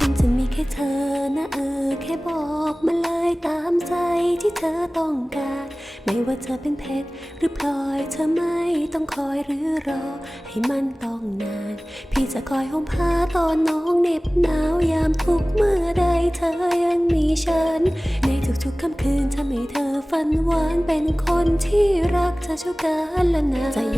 ฉันจะมีแค่เธอนะเออแค่บอกมาเลยตามใจที่เธอต้องการ ไม่ว่าเธอเป็นเพชรหรือพลอยเธอไม่ต้องคอยหรือรอ ให้มันต้องนาน พี่จะคอยห่มผ้าตอนน้องเหน็บหนาวยามทุกเมื่อใดเธอยังมีฉัน ในทุกๆค่ำคืนทำให้เธอฝันหวานเป็นคนที่รักเธอชั่วกาลและนานจะ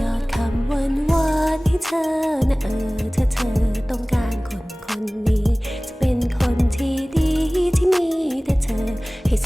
ยอดคำหวานหวานให้เธอนะเออถ้าเธอต้องการ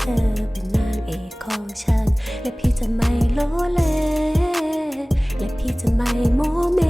ธอเป็นนางเอกของฉัน และพี่จะไม่โลเล และพี่จะไม่โมเม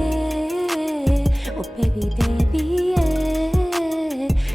โอ้เบบี้เบบี้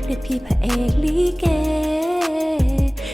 เรียกพี่พระเอกลิเก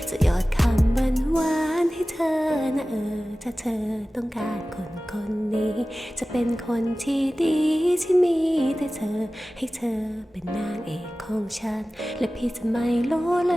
จะยอดคำหวานหวานให้เธอนะเออ ถ้าเธอต้องการคนคนนี้ จะเป็นคนที่ดีที่มีแต่เธอให้เธอเป็นนางเอกของฉัน และพี่จะไม่โลเล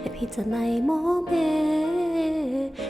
และพี่จะไม่โมเม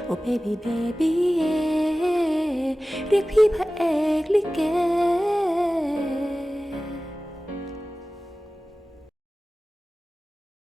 โอ้เบบี้เบบี้เรียกพี่พระเอกลิเก